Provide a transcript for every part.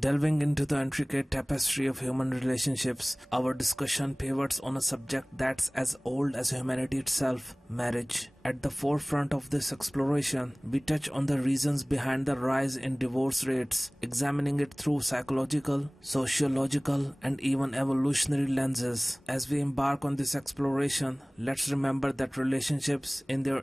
Delving into the intricate tapestry of human relationships, our discussion pivots on a subject that's as old as humanity itself marriage. At the forefront of this exploration, we touch on the reasons behind the rise in divorce rates, examining it through psychological, sociological, and even evolutionary lenses. As we embark on this exploration, let's remember that relationships, in their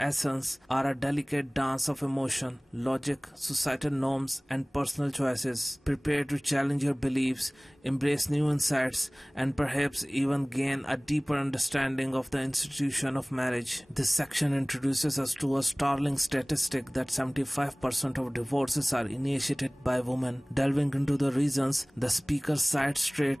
essence, are a delicate dance of emotion, logic, societal norms, and personal choices. Prepare to challenge your beliefs, embrace new insights, and perhaps even gain a deeper understanding of the institution of marriage. This section introduces us to a startling statistic that 75% of divorces are initiated by women. Delving into the reasons, the speaker cites trait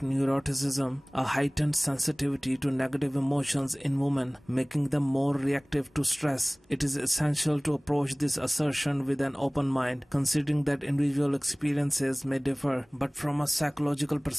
neuroticism, a heightened sensitivity to negative emotions in women, making them more reactive to stress. It is essential to approach this assertion with an open mind, considering that individual experiences may differ, but from a psychological perspective,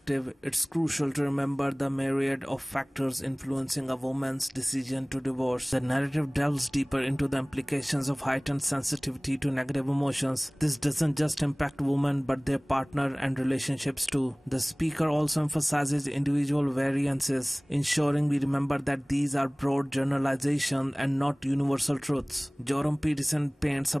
it's crucial to remember the myriad of factors influencing a woman's decision to divorce. The narrative delves deeper into the implications of heightened sensitivity to negative emotions. This doesn't just impact women but their partner and relationships too. The speaker also emphasizes individual variances, ensuring we remember that these are broad generalizations and not universal truths. Jordan Peterson paints a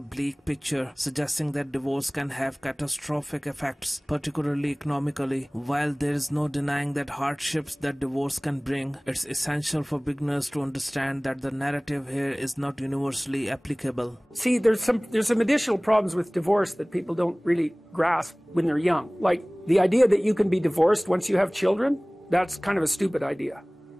bleak picture, suggesting that divorce can have catastrophic effects, particularly economically. While there is no denying that hardships that divorce can bring, it's essential for beginners to understand that the narrative here is not universally applicable. See, there's some there's some additional problems with divorce that people don't really grasp when they're young. Like the idea that you can be divorced once you have children, that's kind of a stupid idea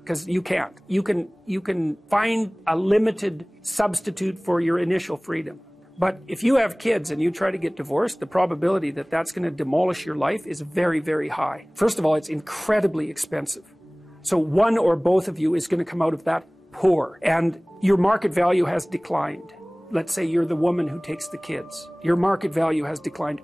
because you can't. You can you can find a limited substitute for your initial freedom. But if you have kids and you try to get divorced, the probability that that's going to demolish your life is very, very high. First of all, it's incredibly expensive. So one or both of you is going to come out of that poor. And your market value has declined. Let's say you're the woman who takes the kids. Your market value has declined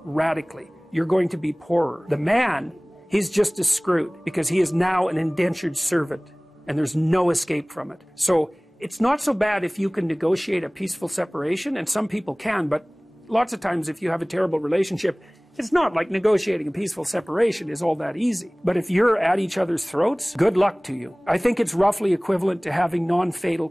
radically. You're going to be poorer. The man, he's just as screwed because he is now an indentured servant and there's no escape from it. So it's not so bad if you can negotiate a peaceful separation, and some people can, but lots of times if you have a terrible relationship, it's not like negotiating a peaceful separation is all that easy. But if you're at each other's throats, good luck to you. I think it's roughly equivalent to having non-fatal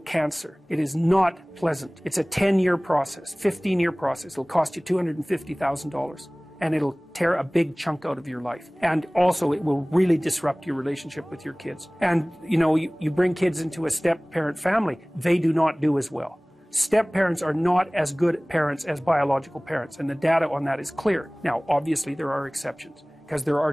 cancer. It is not pleasant. It's a 10-year process, 15-year process. It'll cost you $250,000 and it'll tear a big chunk out of your life. And also, it will really disrupt your relationship with your kids. And, you know, you, you bring kids into a step parent family, they do not do as well. Step parents are not as good parents as biological parents, and the data on that is clear. Now, obviously, there are exceptions because there are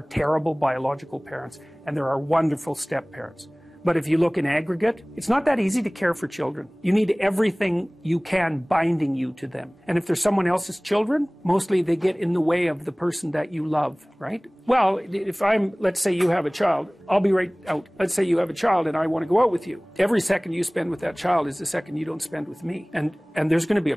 terrible biological parents and there are wonderful step parents. But if you look in aggregate, it's not that easy to care for children. You need everything you can binding you to them. And if there's someone else's children, mostly they get in the way of the person that you love, right? Well, if I'm, let's say you have a child, I'll be right out. Let's say you have a child and I want to go out with you. Every second you spend with that child is the second you don't spend with me. And, and there's going to be a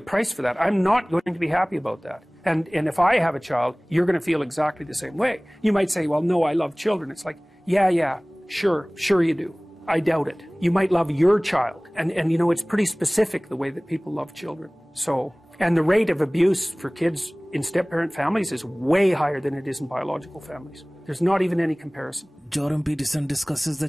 price for that. I'm not going to be happy about that. And, and if I have a child, you're going to feel exactly the same way. You might say, well, no, I love children. It's like, yeah, yeah, sure, sure you do. I doubt it. You might love your child. And, and you know, it's pretty specific the way that people love children. So, and the rate of abuse for kids in step parent families is way higher than it is in biological families. There's not even any comparison. Jordan Peterson discusses the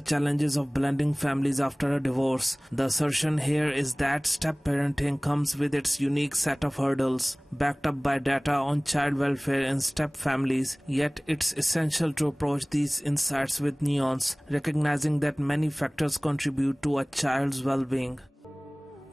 challenges of blending families after a divorce. The assertion here is that step parenting comes with its unique set of hurdles, backed up by data on child welfare in step families, yet it's essential to approach these insights with nuance, recognizing that many factors contribute to a child's well being.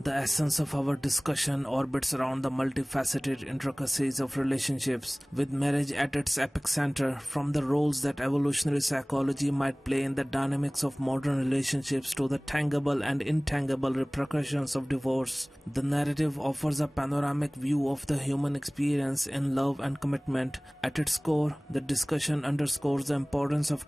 The essence of our discussion orbits around the multifaceted intricacies of relationships, with marriage at its epicenter, from the roles that evolutionary psychology might play in the dynamics of modern relationships to the tangible and intangible repercussions of divorce. The narrative offers a panoramic view of the human experience in love and commitment. At its core, the discussion underscores the importance of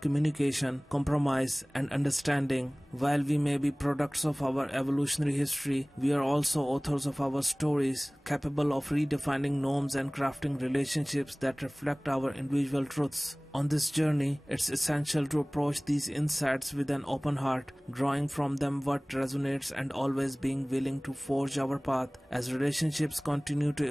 communication, compromise, and understanding. While we may be products of our evolutionary history, we are also authors of our stories, capable of redefining norms and crafting relationships that reflect our individual truths. On this journey, it's essential to approach these insights with an open heart, drawing from them what resonates and always being willing to forge our path. As relationships continue to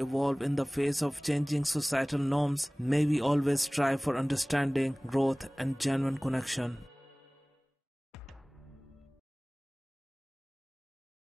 evolve in the face of changing societal norms, may we always strive for understanding, growth, and genuine connection.